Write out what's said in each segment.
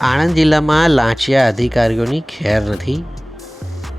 આણંદ જિલ્લામાં લાંચિયા અધિકારીઓની ખેર નથી.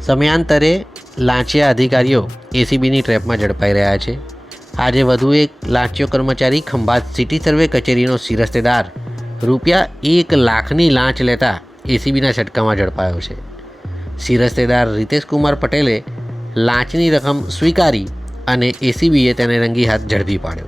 સમયાંતરે લાંચિયા અધિકારીઓ એસીબીની ટ્રેપમાં ઝડપાઈ રહ્યા છે. આજે વધુ એક લાંચિયો કર્મચારી ખંભાત સિટી સર્વે કચેરીનો શિરસ્તેદાર રૂપિયા એક લાખની લાંચ લેતા એસીબીના છટકામાં ઝડપાયો છે. શિરસ્તેદાર રીતેશ કુમાર પટેલે લાંચની રકમ સ્વીકારી અને એસીબીએ તેને રંગી હાથ ઝડપી પાડ્યો.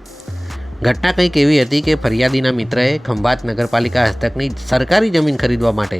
ઘટના કંઈક એવી હતી કે ફરિયાદીના મિત્રએ ખંભાત નગરપાલિકા હસ્તકની સરકારી જમીન ખરીદવા માટે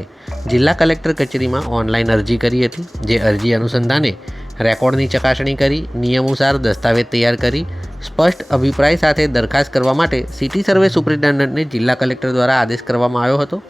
જિલ્લા કલેક્ટર કચેરીમાં ઓનલાઈન અરજી કરી હતી, જે અરજી અનુસંધાને રેકોર્ડની ચકાસણી કરી નિયમોસાર દસ્તાવેજ તૈયાર કરી, સ્પષ્ટ અભિપ્રાય સાથે દરખાસ્ત કરવા માટે સિટી સર્વે સુપ્રિન્ટેન્ડન્ટને જિલ્લા કલેક્ટર દ્વારા આદેશ કરવામાં આવ્યો હતો,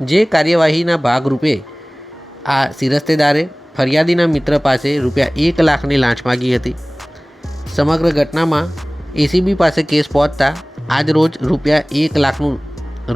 જે કાર્યવાહીના ભાગરૂપે આ શિરસ્તેદારે ફરિયાદીના મિત્ર પાસે રૂપિયા એક લાખની લાંચ માગી હતી. સમગ્ર ઘટનામાં એસીબી પાસે કેસ પહોંચતા આજ રોજ રૂપિયા એક લાખનું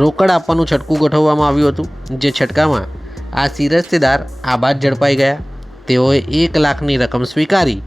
રોકડ આપવાનું છટકું ગોઠવવામાં આવ્યું હતું, જે છટકામાં આ શિરસ્તેદાર આબાદ ઝડપાઈ ગયા. તેઓએ એક લાખની રકમ સ્વીકારી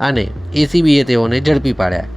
અને એસીબીએ તેઓને ઝડપી પાડ્યા.